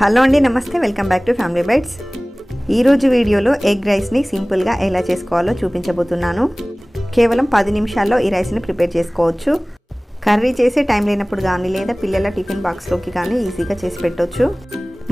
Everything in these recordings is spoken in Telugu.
హలో అండి నమస్తే. Welcome back to family bites. ఈరోజు వీడియోలో ఎగ్ రైస్ని సింపుల్గా ఎలా చేసుకోవాలో చూపించబోతున్నాను. కేవలం పది నిమిషాల్లో ఈ రైస్ని ప్రిపేర్ చేసుకోవచ్చు. కర్రీ చేసే టైం లేనప్పుడు కానీ లేదా పిల్లల టిఫిన్ బాక్స్లోకి కానీ ఈజీగా చేసి పెట్టవచ్చు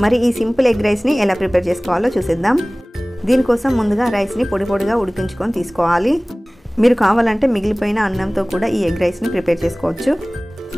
మరి ఈ సింపుల్ ఎగ్ రైస్ని ఎలా ప్రిపేర్ చేసుకోవాలో చూసేద్దాం. దీనికోసం ముందుగా రైస్ని పొడి పొడిగా ఉడికించుకొని తీసుకోవాలి. మీరు కావాలంటే మిగిలిపోయిన అన్నంతో కూడా ఈ ఎగ్ రైస్ని ప్రిపేర్ చేసుకోవచ్చు.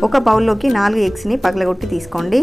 ఒక బౌల్లోకి నాలుగు ఎగ్స్ని పగలగొట్టి తీసుకోండి.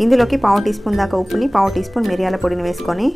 ఇందులోకి పావు టీ స్పూన్ దాకా ఉప్పుని పావు టీ స్పూన్ మిరియాల పొడిని వేసుకొని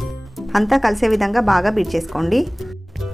అంతా కలిసే విధంగా బాగా బీట్ చేసుకోండి.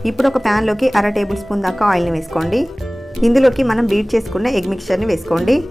ఇప్పుడు ఒక ప్యాన్లోకి అర టేబుల్ స్పూన్ దాకా ఆయిల్ని వేసుకోండి. ఇందులోకి మనం బీట్ చేసుకున్న ఎగ్ మిక్చర్ని వేసుకోండి.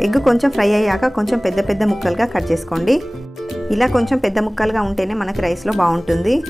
ఎగ్ కొంచెం ఫ్రై అయ్యాక కొంచెం పెద్ద పెద్ద ముక్కలుగా కట్ చేసుకోండి. ఇలా కొంచెం పెద్ద ముక్కలుగా ఉంటేనే మనకి రైస్లో బాగుంటుంది.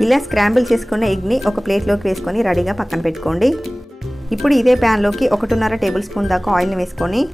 ఇలా స్క్రాంబుల్ చేసుకున్న ఎగ్ని ఒక ప్లేట్లోకి వేసుకొని రెడీగా పక్కన పెట్టుకోండి. ఇప్పుడు ఇదే ప్యాన్లోకి ఒకటిన్నర టేబుల్ స్పూన్ దాకా ఆయిల్ని వేసుకొని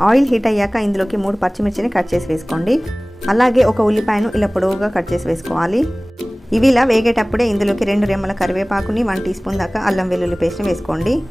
ఆయిల్ హీట్ అయ్యాక ఇందులోకి మూడు పచ్చిమిర్చిని కట్ చేసి వేసుకోండి. అలాగే ఒక ఉల్లిపాయను ఇలా పొడవుగా కట్ చేసి వేసుకోవాలి. ఇవి ఇలా వేగేటప్పుడే ఇందులోకి రెండు రెమ్మల కరివేపాకుని వన్ టీ స్పూన్ దాకా అల్లం వెల్లుల్లి పేస్ట్ని వేసుకోండి.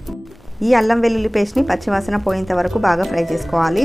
ఈ అల్లం వెల్లుల్లి పేస్ట్ని పచ్చివాసన పోయేంత వరకు బాగా ఫ్రై చేసుకోవాలి.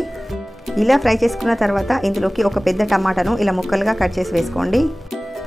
ఇలా ఫ్రై చేసుకున్న తర్వాత ఇందులోకి ఒక పెద్ద టమాటాను ఇలా ముక్కలుగా కట్ చేసి వేసుకోండి.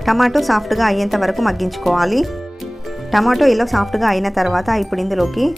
టమాటో సాఫ్ట్గా అయ్యేంత వరకు మగ్గించుకోవాలి. టమాటో ఇలా సాఫ్ట్గా అయిన తర్వాత ఇప్పుడు ఇందులోకి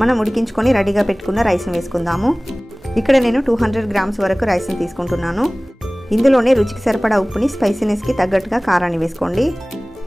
మనం ఉడికించుకొని రెడీగా పెట్టుకున్న రైస్ని వేసుకుందాము. ఇక్కడ నేను టూ హండ్రెడ్ గ్రామ్స్ వరకు రైస్ని తీసుకుంటున్నాను. ఇందులోనే రుచికి సరిపడా ఉప్పుని స్పైసీనెస్కి తగ్గట్టుగా కారాన్ని వేసుకోండి.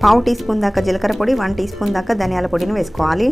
పావు టీ స్పూన్ దాకా జీలకర్ర పొడి వన్ టీ స్పూన్ దాకా ధనియాల పొడిని వేసుకోవాలి.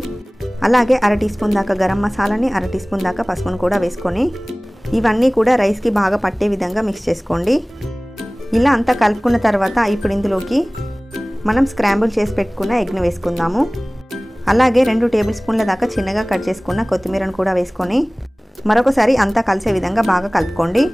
అలాగే అర టీ స్పూన్ దాకా గరం మసాలాని అర టీ స్పూన్ దాకా పసుపును కూడా వేసుకొని ఇవన్నీ కూడా రైస్కి బాగా పట్టే విధంగా మిక్స్ చేసుకోండి. ఇలా అంతా కలుపుకున్న తర్వాత ఇప్పుడు ఇందులోకి మనం స్క్రాంబుల్ చేసి పెట్టుకున్న ఎగ్ని వేసుకుందాము. అలాగే రెండు టేబుల్ స్పూన్ల దాకా చిన్నగా కట్ చేసుకున్న కొత్తిమీరను కూడా వేసుకొని మరొకసారి అంతా కలిసే విధంగా బాగా కలుపుకోండి.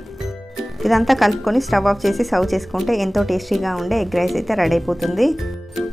ఇదంతా కలుపుకొని స్టవ్ ఆఫ్ చేసి సర్వ్ చేసుకుంటే ఎంతో టేస్టీగా ఉండే ఎగ్ రైస్ అయితే రెడీ అయిపోతుంది.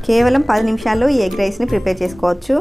కేవలం పది నిమిషాల్లో ఈ ఎగ్ రైస్ని ప్రిపేర్ చేసుకోవచ్చు.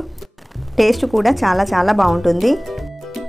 టేస్ట్ కూడా చాలా చాలా బాగుంటుంది.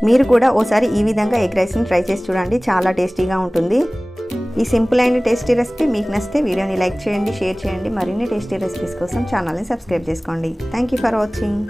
మీరు కూడా ఓసారి ఈ విధంగా ఎగ్ రైస్ని ట్రై చేసి చూడండి చాలా టేస్టీగా ఉంటుంది. ఈ సింపుల్ అయిన టేస్టీ రెసిపీ మీకు నచ్చితే వీడియోని లైక్ చేయండి షేర్ చేయండి. మరిన్ని టేస్టీ రెసిపీస్ కోసం ఛానల్ని సబ్స్క్రైబ్ చేసుకోండి. Thank you for watching.